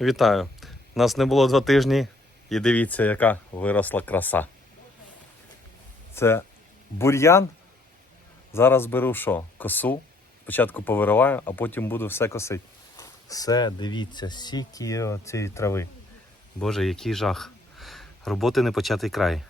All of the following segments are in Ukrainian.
Вітаю! Нас не було два тижні і дивіться, яка виросла краса. Це бур'ян. Зараз беру що? Косу. Спочатку повириваю, а потім буду все косити. Все, дивіться, сіки цієї трави. Боже, який жах. Роботи не початий край.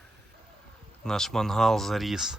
Наш мангал заріс.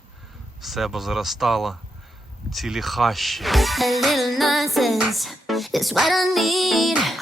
Все позаростало. Цілі хащі. A little nonsense is what I need.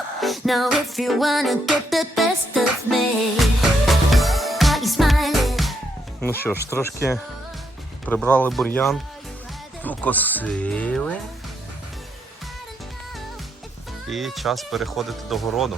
Ну що ж, трошки прибрали бур'ян, покосили. І час переходити до городу.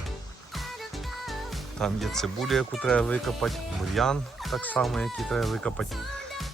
Там є цибуля, яку треба викопати, бур'ян так само, який треба викопати.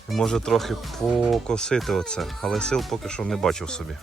І може трохи покосити оце, але сил поки що не бачив собі.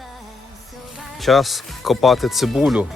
Час копати цибулю.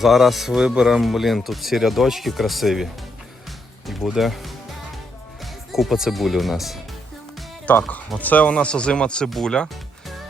Зараз виберемо, блін, тут ці рядочки красиві. І буде купа цибулі у нас. Так, оце у нас озима цибуля.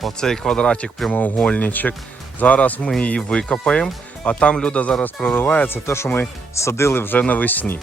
Оцей квадратик прямоугольничок. Зараз ми її викопаємо, а там люда зараз прориває, те, що ми садили вже навесні.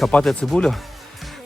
Копати цибулю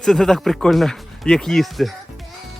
це не так прикольно, як їсти.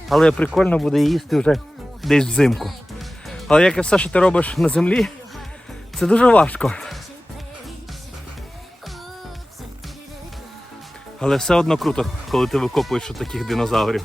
Але прикольно буде їсти вже десь взимку. Але як і все, що ти робиш на землі, це дуже важко. Але все одно круто, коли ти викопуєш таких динозаврів.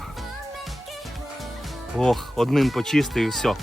Ох, одним почисти і все.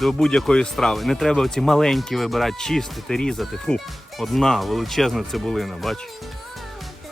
До будь-якої страви. Не треба ці маленькі вибирати, чистити, різати. Фу, одна величезна цибулина, бач.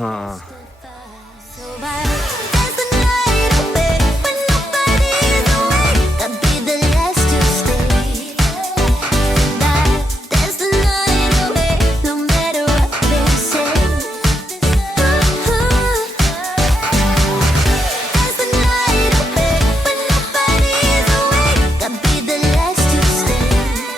А, So bye.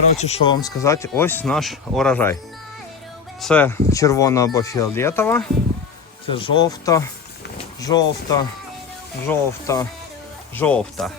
Коротше, що вам сказати, ось наш урожай. Це червона або фіолетова, це жовта, жовта, жовта, жовта.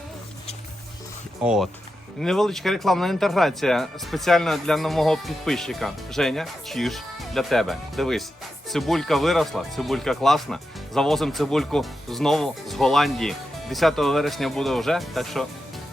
От. Невеличка рекламна інтеграція спеціально для нового підписчика. Женя, чиж для тебе. Дивись, цибулька виросла, цибулька класна. Завозимо цибульку знову з Голландії. 10 вересня буде вже, так що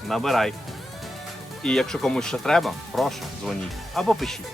набирай. І якщо комусь ще треба, прошу, дзвоніть або пишіть.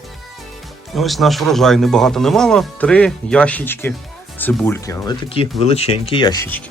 Ось наш врожай не багато не мало. Три ящички цибульки, але такі величенькі ящички.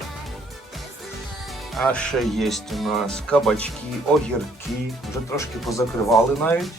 А ще є у нас кабачки, огірки, вже трошки позакривали навіть.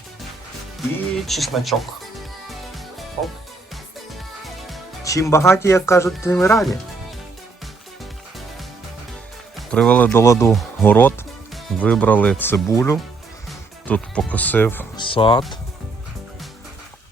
І чесночок. Оп. Чим багаті, як кажуть, тим і раді. Привели до ладу город, вибрали цибулю. Тут покосив сад.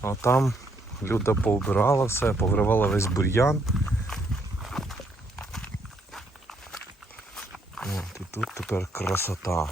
А там люда повбирала все, повривала весь бур'ян. От, і тут тепер красота.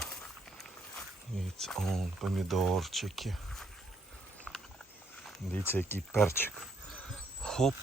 Дивіться, он, помідорчики. Дивіться, який перчик. Хоп.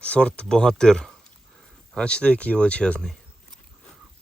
Сорт богатир. Бачите, який величезний.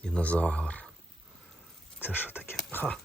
Динозавр. Це що таке? Ха.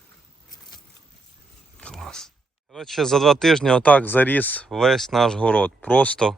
Клас. Коротше, за два тижні отак заріс весь наш город. Просто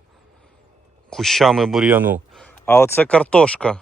кущами бур'яну. А оце картошка.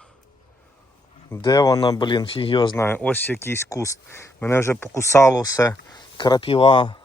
Де вона, блін, фіг його знає. Ось якийсь куст. Мене вже покусало все. Крапіва.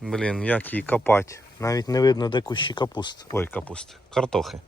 Блін, як її копати. Навіть не видно, де кущі капусти. Ой, капусти. Картохи.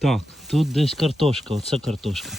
Так, тут десь картошка, оце картошка.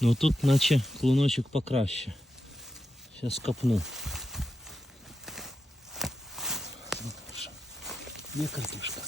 Ну тут наче клуночок покраще. Зараз копну. Де картошка?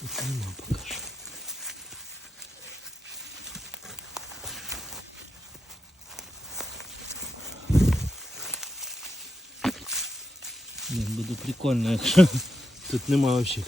Тут нема поки що. Буде прикольно, якщо тут нема взагалі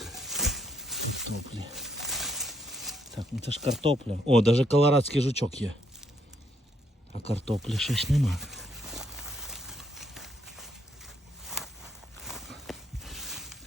картоплі. Так, ну це ж картопля. О, навіть колорадський жучок є. А картоплі щось нема.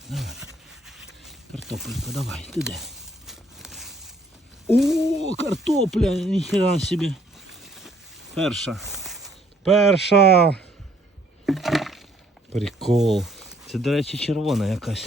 Давай. Картопелька, давай, ти де? О, картопля, ніхера собі. Перша. Перша. Прикол. Це, до речі, червона якась.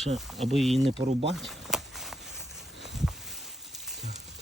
Ще, аби її не порубати.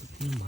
Тут нема.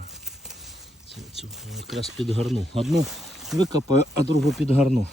Якраз підгарну. Одну викопаю, а другу підгарну.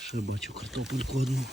Ще бачу картопельку одну.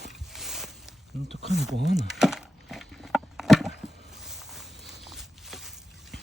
Ну така непогана.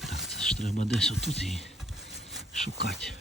Так, це ж треба десь отут її шукати.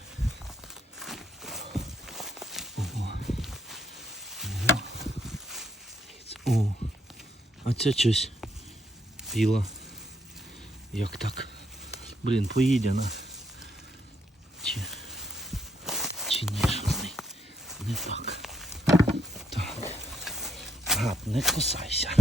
А це щось біла. Як так? Блін, поїдена. Чи, чи ні, що? Не так. Так. Гап, не кусайся.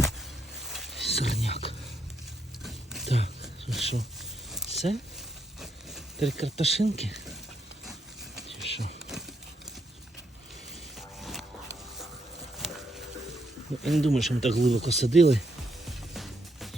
Сирняк. Так, що? Це? Три картошинки? Чи що? Ну, Я не думаю, що ми так глибоко садили.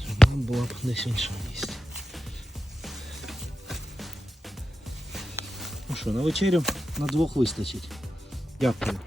Щоб нам була б десь в іншому місці. Ну що, на вечерю на двох вистачить. Дякую.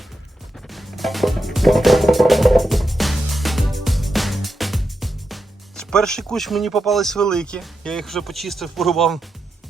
Перший кущ мені попались великі, я їх вже почистив, порубав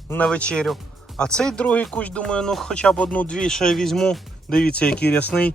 на вечерю. А цей другий кущ, думаю, ну хоча б одну-дві ще візьму. Дивіться, який рясний.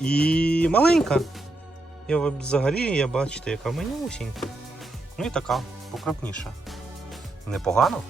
І маленька. Я взагалі, я бачите, яка менюсінька. Ну і така, покрупніша. Непогано.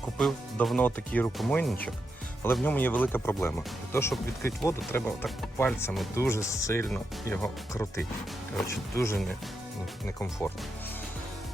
Купив давно такий рукомойничок, але в ньому є велика проблема. Для того, щоб відкрити воду, треба так пальцями дуже сильно його крутити. Коротше, дуже не, не- некомфортно.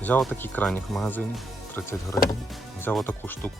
Взяв отакий кранік в магазині 30 гривень. Взяв отаку штуку.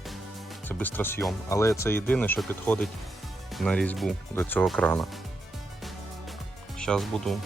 Це бистросйом. Але це єдине, що підходить на різьбу до цього крана. Зараз буду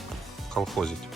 колхозити.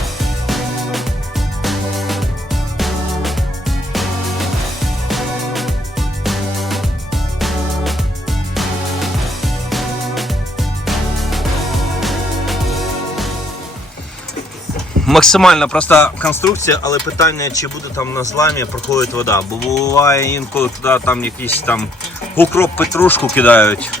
Максимально проста конструкція, але питання, чи буде там на зламі проходить вода. Бо буває інколи туди там якісь там укроп петрушку кидають.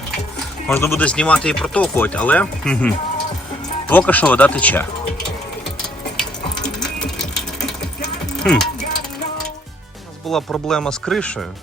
Можна буде знімати і протокувати, але поки що вода тече. Хм. У нас була проблема з кришею,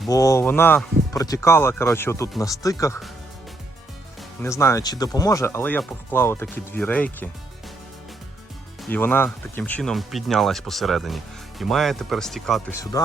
бо вона протікала коротше, отут на стиках. Не знаю, чи допоможе, але я поклав такі дві рейки і вона таким чином піднялась посередині. І має тепер стікати сюди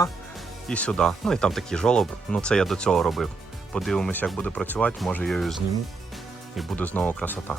і сюди. Ну і там такий жолоб. Ну це я до цього робив. Подивимось, як буде працювати, може я її зніму і буде знову красота.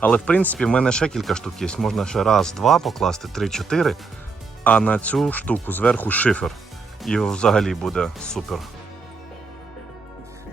Але в принципі в мене ще кілька штук є. Можна ще раз, два покласти, три, чотири. А на цю штуку зверху шифер. І взагалі буде супер.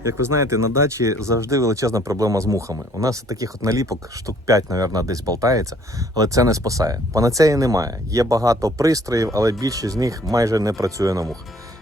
Як ви знаєте, на дачі завжди величезна проблема з мухами. У нас таких от наліпок штук 5, мабуть, десь болтається, але це не спасає. Панацеї немає. Є багато пристроїв, але більшість з них майже не працює на мух.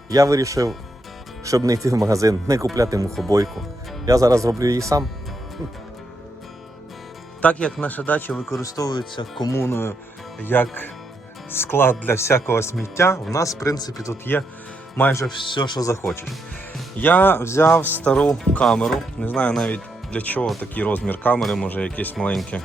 Я вирішив, щоб не йти в магазин, не купляти мухобойку. Я зараз зроблю її сам. Так як наша дача використовується комуною як склад для всякого сміття, у нас, в принципі, тут є майже все, що захочеш. Я взяв стару камеру, не знаю навіть для чого такий розмір камери, може якесь маленьке.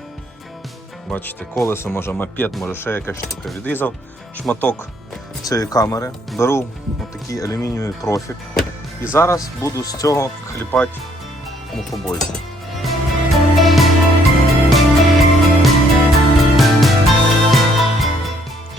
Бачите, колесо, може мопед, може ще якась штука відрізав, шматок цієї камери, беру отакий алюмінієвий профіль і зараз буду з цього хліпати мухобойку.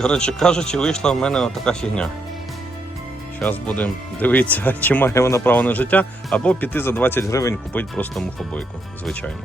Коротше кажучи, вийшла в мене така фігня. Зараз будемо дивитися, чи має вона право на життя, або піти за 20 гривень купити просто мухобойку, звичайно.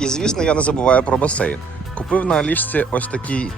І звісно, я не забуваю про басейн. Купив на Алішці ось такий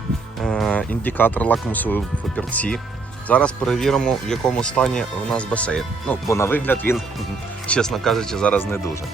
індикатор лакмусової папірці. Зараз перевіримо, в якому стані у нас басейн. Ну, бо на вигляд він, чесно кажучи, зараз не дуже.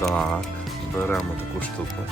Так, беремо таку штуку.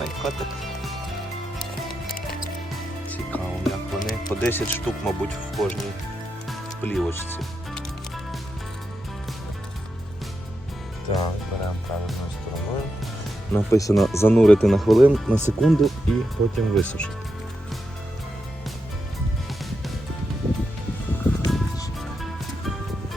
Ай, котик. Цікаво, як вони. По 10 штук, мабуть, в кожній плівочці. Так, беремо правильною стороною. Написано занурити на хвилин на секунду і потім висушити.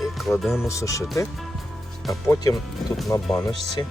І кладемо сушити. А потім тут на баночці,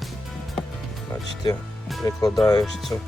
бачите, прикладаєш цю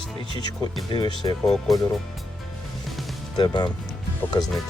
стрічечку і дивишся, якого кольору в тебе показник.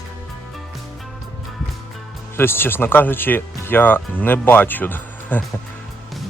Щось, чесно кажучи, я не бачу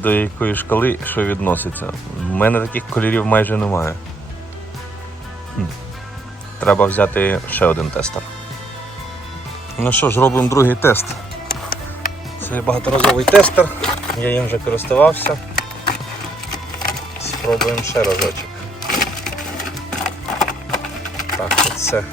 до якої шкали що відноситься. У мене таких кольорів майже немає. Треба взяти ще один тестер. Ну що ж, робимо другий тест. Це багаторазовий тестер, я їм вже користувався. Спробуємо ще разочок. Так, все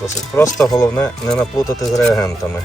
досить просто, головне не наплутати з реагентами.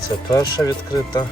Це перша відкрита.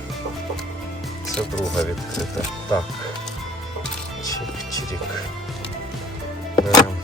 Це друга відкрита. Так. Чик-чирік. Беремо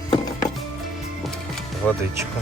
водичку.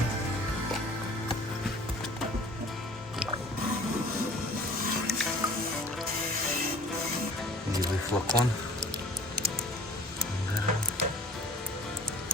Лівий флакон. Беремо.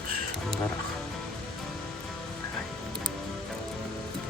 Шандарах. Давай.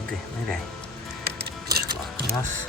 Іди, ниряй. Пішла. Раз.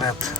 Ред.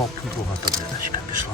Хоп, друга таблеточка пішла.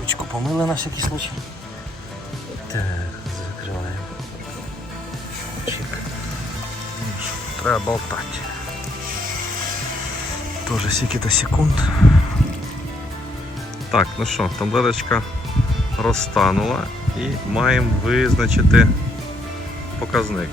Ручку помили на всякий случай. Так, закриваємо. Чик. Треба болтати. Тоже скільки-то секунд. Так, ну що, таблеточка розтанула і маємо визначити показник.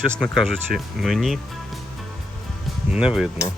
Чесно кажучи, мені не видно.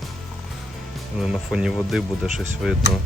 Але на фоні води буде щось видно.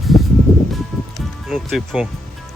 Ну, типу,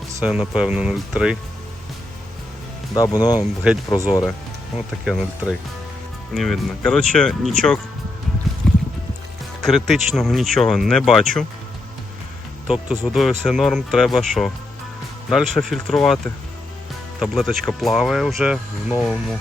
це напевно 0,3. Да, воно геть прозоре. Ось таке 0,3. Не видно. Коротше, нічого критичного нічого не бачу. Тобто з водою все норм, треба що? Далі фільтрувати. Таблеточка плаває вже в новому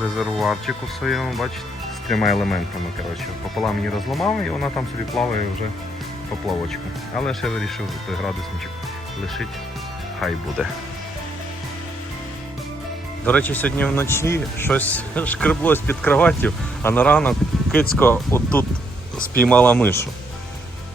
резервуарчику своєму, бачите, трьома елементами. коротше. Пополам її розламав і вона там собі плаває вже поплавочку. Але ще вирішив той градусничок лишить, хай буде. До речі, сьогодні вночі щось шкреблось під кроваттю, а на ранок кицько отут спіймала мишу.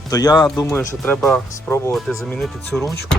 То я думаю, що треба спробувати замінити цю ручку,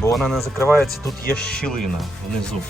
бо вона не закривається, тут є щілина внизу.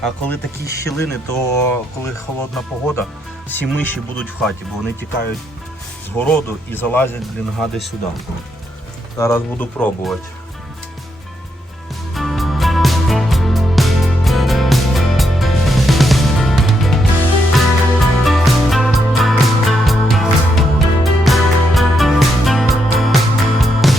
А коли такі щілини, то коли холодна погода, всі миші будуть в хаті, бо вони тікають з городу і залазять, блін, гади сюди. Зараз буду пробувати.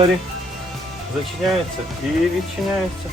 Двері зачиняються і відчиняються.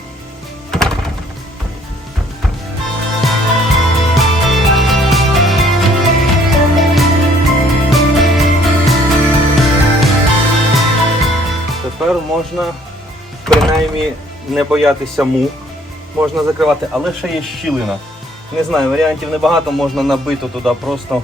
Тепер можна принаймні не боятися мух, можна закривати, але ще є щілина. Не знаю, варіантів небагато, можна набити туди просто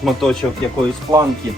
шматочок якоїсь планки.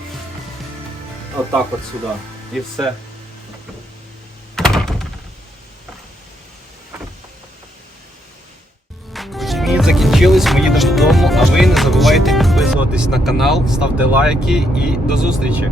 Отак от сюди. І все. Закінчились, ми їдемо додому, а ви не забувайте підписуватись на канал, ставте лайки і до зустрічі!